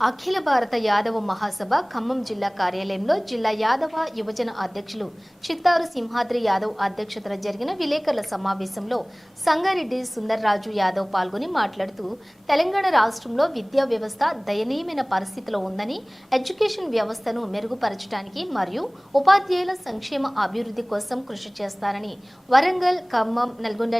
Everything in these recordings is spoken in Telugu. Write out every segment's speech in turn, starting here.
అఖిల భారత యాదవ మహాసభ ఖమ్మం జిల్లా కార్యాలయంలో జిల్లా యాదవ యువజన అధ్యక్షులు చిత్తారు సింహాద్రి యాదవ్ అధ్యక్షతన జరిగిన విలేకరుల సమావేశంలో సంగారెడ్డి సుందర్రాజు యాదవ్ పాల్గొని మాట్లాడుతూ తెలంగాణ రాష్ట్రంలో విద్యా వ్యవస్థ దయనీయమైన పరిస్థితిలో ఉందని ఎడ్యుకేషన్ వ్యవస్థను మెరుగుపరచడానికి మరియు ఉపాధ్యాయుల సంక్షేమ అభివృద్ధి కోసం కృషి చేస్తారని వరంగల్ ఖమ్మం నల్గొండ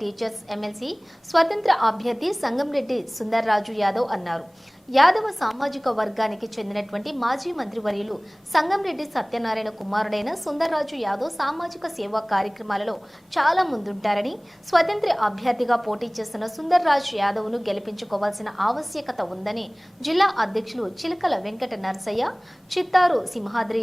టీచర్స్ ఎమ్మెల్సీ స్వతంత్ర అభ్యర్థి సంగంరెడ్డి సుందర్రాజు యాదవ్ అన్నారు. యాదవ సామాజిక వర్గానికి చెందినటువంటి మాజీ మంత్రివర్యులు సంగంరెడ్డి సత్యనారాయణ కుమారుడైన సుందర్రాజు యాదవ్ సామాజిక సేవా కార్యక్రమాలలో చాలా ముందుంటారని స్వతంత్ర అభ్యర్థిగా పోటీ చేస్తున్న సుందర్రాజు యాదవ్ను గెలిపించుకోవాల్సిన ఆవశ్యకత ఉందని జిల్లా అధ్యక్షులు చిలకల వెంకట నరసయ్య చిత్తారు సింహాద్రి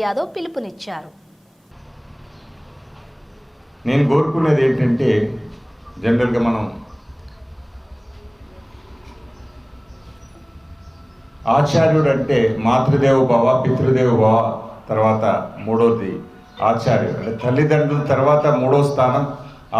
యాదవ్ పిలుపునిచ్చారు. నేను కోరుకునేది ఏంటంటే జనరల్గా మనం ఆచార్యుడు అంటే మాతృదేవ భవ పితృదేవ భవ తర్వాత మూడోది ఆచార్యుడు. అంటే తల్లిదండ్రుల తర్వాత మూడో స్థానం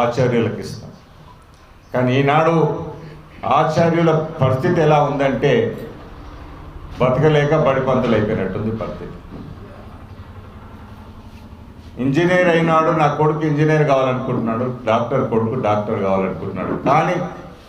ఆచార్యులకు ఇస్తాం. కానీ ఈనాడు ఆచార్యుల పరిస్థితి ఎలా ఉందంటే బతకలేక బడి పంతులు అయిపోయినట్టుంది పరిస్థితి. ఇంజనీర్ అయినాడు నా కొడుకు ఇంజనీర్ కావాలనుకుంటున్నాడు డాక్టర్ కొడుకు డాక్టర్ కావాలనుకుంటున్నాడు. కానీ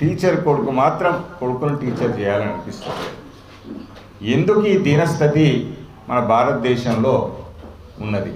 టీచర్ కొడుకు మాత్రం కొడుకును టీచర్ చేయాలనిపిస్తుంది ఎందుకు ఈ దీనస్థితి మన భారతదేశంలో ఉన్నది?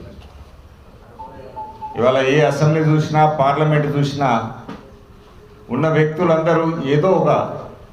ఇవాళ ఏ అసెంబ్లీ చూసినా పార్లమెంట్ చూసినా ఉన్న వ్యక్తులందరూ ఏదో ఒక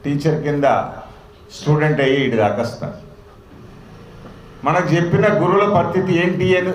టీచర్ కింద స్టూడెంట్ అయ్యి ఇటు దాకొస్తారు మనకు చెప్పిన గురువుల పరిస్థితి ఏంటి అని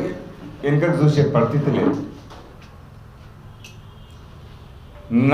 వెనుకకు చూసే పరిస్థితి లేదు.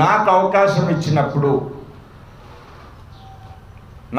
నాకు అవకాశం ఇచ్చినప్పుడు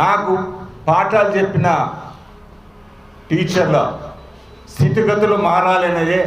నాకు పాఠాలు చెప్పిన టీచర్ల స్థితిగతులు మారాలనేదే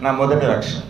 నా మొదటి లక్ష్యం.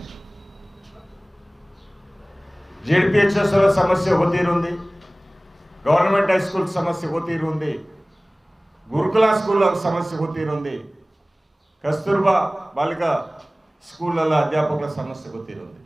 జేడిపిహెచ్ఎస్ల సమస్య ఒక తీరుంది గవర్నమెంట్ హై స్కూల్ సమస్య ఒక తీరుంది గురుకుల స్కూల్లో సమస్య ఒక తీరుంది కస్తూర్బా బాలిక స్కూళ్ళల్లో అధ్యాపకుల సమస్య ఒక తీరుంది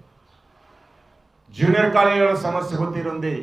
జూనియర్ కాలేజీల సమస్య ఒక తీరుంది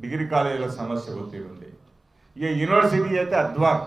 డిగ్రీ కాలేజీల సమస్య ఒక తీరుంది ఇక యూనివర్సిటీ అయితే అద్వాన్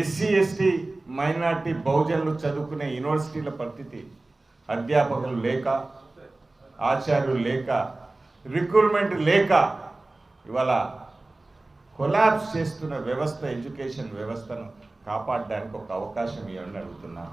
ఎస్సీ ఎస్టీ మైనార్టీ బహుజనులు చదువుకునే యూనివర్సిటీల పరిస్థితి అధ్యాపకులు లేక ఆచార్యులు లేక రిక్రూట్మెంట్ లేక ఇవాళ కొలాబ్స్ చేస్తున్న వ్యవస్థ ఎడ్యుకేషన్ వ్యవస్థను కాపాడడానికి ఒక అవకాశం ఇవ్వండి అడుగుతున్నా.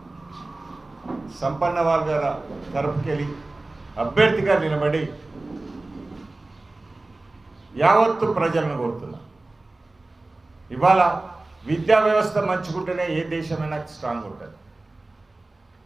సంపన్న వర్గాల తరపుకెళ్ళి అభ్యర్థిగా నిలబడి యావత్తు ప్రజలను కోరుతున్నా. ఇవాళ విద్యా వ్యవస్థ మంచుకుంటేనే ఏ దేశమైనా స్ట్రాంగ్ ఉంటుంది.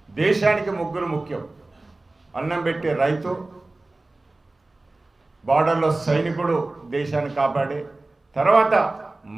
దేశానికి ముగ్గురు ముఖ్యం. అన్నం పెట్టే రైతు బార్డర్లో సైనికుడు దేశాన్ని కాపాడే తర్వాత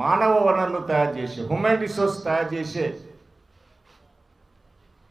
మానవ వనరులు తయారు చేసే హ్యూమన్ రిసోర్స్ తయారు చేసే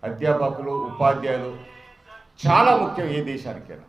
అధ్యాపకులు ఉపాధ్యాయులు చాలా ముఖ్యం ఏ దేశానికైనా.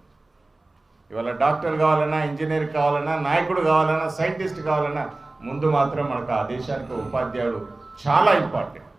ఇవాళ డాక్టర్ కావాలన్నా ఇంజనీర్ కావాలన్నా నాయకుడు కావాలన్నా సైంటిస్ట్ కావాలన్నా ముందు మాత్రం మనకు ఆ దేశానికి ఉపాధ్యాయుడు చాలా ఇంపార్టెంట్.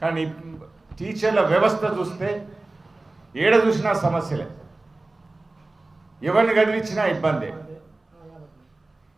కానీ టీచర్ల వ్యవస్థ చూస్తే ఏడ చూసినా సమస్యలే. ఎవరిని కదిలించినా ఇబ్బందే.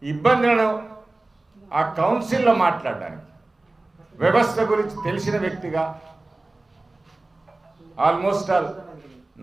ఇబ్బందులను ఆ కౌన్సిల్లో మాట్లాడడానికి వ్యవస్థ గురించి తెలిసిన వ్యక్తిగా ఆల్మోస్ట్ ఆల్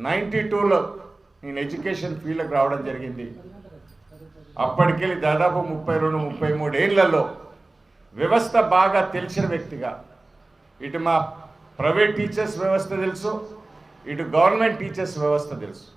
నైంటీ టూలో నేను ఎడ్యుకేషన్ ఫీల్డ్కి రావడం జరిగింది. అప్పటికెళ్ళి దాదాపు ముప్పై రెండు ముప్పై మూడు ఏళ్ళలో వ్యవస్థ బాగా తెలిసిన వ్యక్తిగా. ఇటు మా ప్రైవేట్ టీచర్స్ వ్యవస్థ తెలుసు ఇటు గవర్నమెంట్ టీచర్స్ వ్యవస్థ తెలుసు.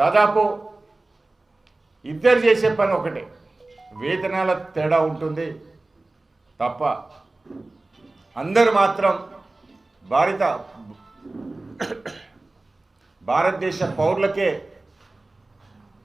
దాదాపు ఇద్దరు చేసే పని ఒకటే. వేతనాల తేడా ఉంటుంది తప్ప అందరూ మాత్రం భారత భారతదేశ పౌరులకే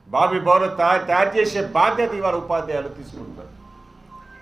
బాబీ పౌరులు తయారు తయారు చేసే బాధ్యత ఇవాళ ఉపాధ్యాయులు తీసుకుంటారు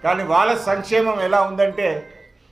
కానీ వాళ్ళ సంక్షేమం ఎలా ఉందంటే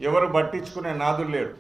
ఎవరు పట్టించుకునే నాదులు లేడు.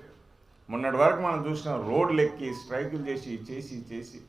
మొన్నటి వరకు మనం చూసినాం రోడ్లు ఎక్కి స్ట్రైకులు చేసి చేసి చేసి.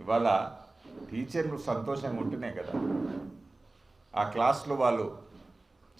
ఇవాళ టీచర్లు సంతోషంగా ఉంటున్నాయి కదా. ఆ క్లాస్లో వాళ్ళు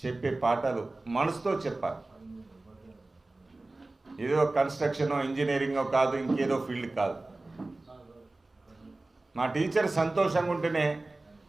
చెప్పే పాఠాలు మనసుతో చెప్పాలి. ఏదో కన్స్ట్రక్షనో ఇంజనీరింగో కాదు ఇంకేదో ఫీల్డ్ కాదు. మా టీచర్ సంతోషంగా ఉంటేనే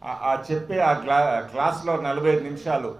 ఆ- చెప్పే ఆ క్లా క్లాస్లో నలభై ఐదు నిమిషాలు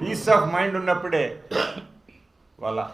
పీస్ ఆఫ్ మైండ్ ఉన్నప్పుడే వాళ్ళ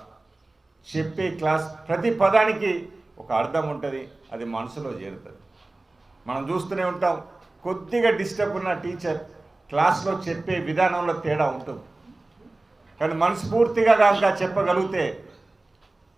చెప్పే క్లాస్ ప్రతి పదానికి ఒక అర్థం ఉంటుంది అది మనసులో చేరుతుంది. మనం చూస్తూనే ఉంటాం కొద్దిగా డిస్టర్బ్ ఉన్న టీచర్ క్లాస్లో చెప్పే విధానంలో తేడా ఉంటుంది. కానీ మనస్ఫూర్తిగా కనుక చెప్పగలిగితే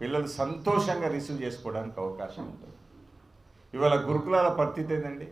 పిల్లలు సంతోషంగా రిసీవ్ చేసుకోవడానికి అవకాశం ఉంటుంది. ఇవాళ గురుకులాల పరిస్థితి ఏంటండి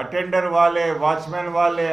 అటెండర్ వాళ్ళే వాచ్మెన్ వాళ్ళే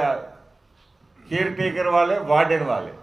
కేర్ టేకర్ వాళ్ళే వార్డెన్ వాళ్ళే.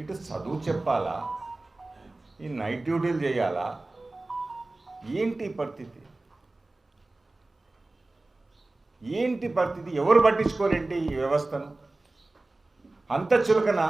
ఇటు చదువు చెప్పాలా? ఈ నైట్ డ్యూటీలు చేయాలా? ఏంటి పరిస్థితి? ఏంటి పరిస్థితి? ఎవరు పట్టించుకోరేంటి ఈ వ్యవస్థను? అంత చులకన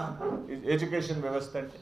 ఎడ్యుకేషన్ వ్యవస్థ అంటే?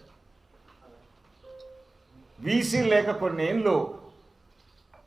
బీసీ లేక కొన్ని ఏళ్ళు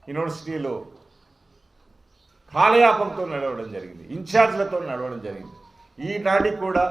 యూనివర్సిటీలో కాలయాపంతో నడవడం జరిగింది ఇన్ఛార్జ్లతో నడవడం జరిగింది. ఈనాటికి కూడా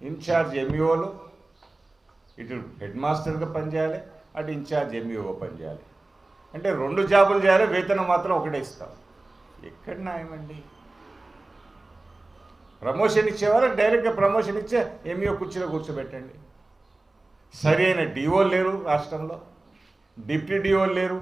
ఇన్ఛార్జ్ ఎంఈఓలు ఇటు హెడ్ మాస్టర్గా పనిచేయాలి అటు ఇన్ఛార్జ్ ఎంఈఓగా పనిచేయాలి. అంటే రెండు జాబులు చేయాలి వేతనం మాత్రం ఒకటే ఇస్తాం. ఎక్కడ న్యాయమండి ప్రమోషన్ ఇచ్చేవారు డైరెక్ట్గా ప్రమోషన్ ఇచ్చే ఎంఈఓ కుర్చీలో కూర్చోబెట్టండి. సరైన డిఓ లేరు రాష్ట్రంలో. డిప్యూటీ డిఓ లేరు.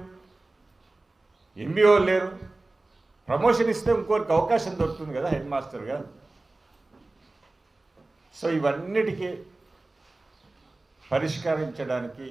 ఎంబీఓ లేరు. ప్రమోషన్ ఇస్తే ఇంకోరికి అవకాశం దొరుకుతుంది కదా హెడ్ మాస్టర్గా సో ఇవన్నిటికీ పరిష్కరించడానికి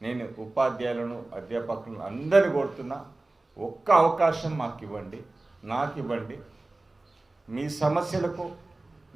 నేను ఉపాధ్యాయులను అధ్యాపకులను అందరిని కోరుతున్నా ఒక్క అవకాశం మాకు ఇవ్వండి నాకు ఇవ్వండి మీ సమస్యలకు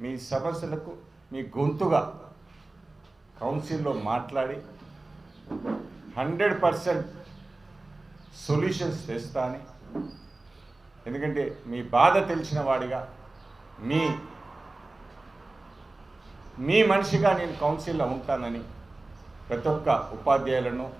మీ సమస్యలకు మీ గొంతుగా కౌన్సిల్లో మాట్లాడి హండ్రెడ్ పర్సెంట్ సొల్యూషన్స్ తెస్తా అని ఎందుకంటే మీ బాధ తెలిసిన వాడిగా మీ మీ మనిషిగా నేను కౌన్సిల్లో ఉంటానని ప్రతి ఒక్క ఉపాధ్యాయులను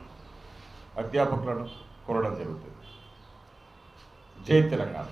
అధ్యాపకులను కోరడం జరుగుతుంది. జై తెలంగాణ.